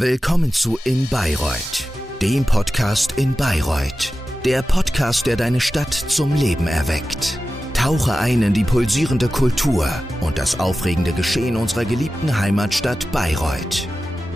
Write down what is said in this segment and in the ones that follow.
Willkommen zu In Bayreuth, dem Podcast in Bayreuth. Der Podcast, der deine Stadt zum Leben erweckt. Tauche ein in die pulsierende Kultur und das aufregende Geschehen unserer geliebten Heimatstadt Bayreuth.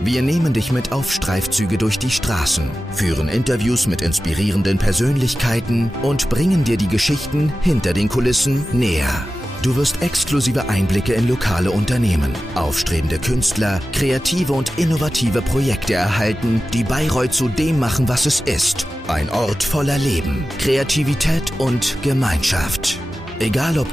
Wir nehmen dich mit auf Streifzüge durch die Straßen, führen Interviews mit inspirierenden Persönlichkeiten und bringen dir die Geschichten hinter den Kulissen näher. Du wirst exklusive Einblicke in lokale Unternehmen, aufstrebende Künstler, kreative und innovative Projekte erhalten, die Bayreuth zu dem machen, was es ist. Ein Ort voller Leben, Kreativität und Gemeinschaft. Egal ob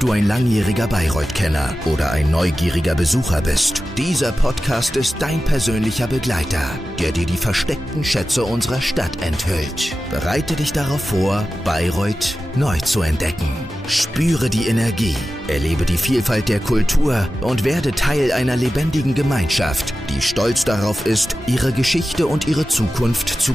du ein langjähriger Bayreuth-Kenner oder ein neugieriger Besucher bist, dieser Podcast ist dein persönlicher Begleiter, der dir die versteckten Schätze unserer Stadt enthüllt. Bereite dich darauf vor, Bayreuth neu zu entdecken. Spüre die Energie, erlebe die Vielfalt der Kultur und werde Teil einer lebendigen Gemeinschaft, die stolz darauf ist, ihre Geschichte und ihre Zukunft zu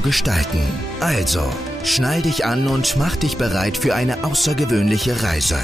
gestalten. Also, schnall dich an und mach dich bereit für eine außergewöhnliche Reise.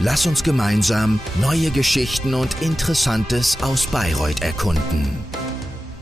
Lass uns gemeinsam neue Geschichten und Interessantes aus Bayreuth erkunden.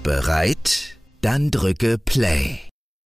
Bereit? Dann drücke Play.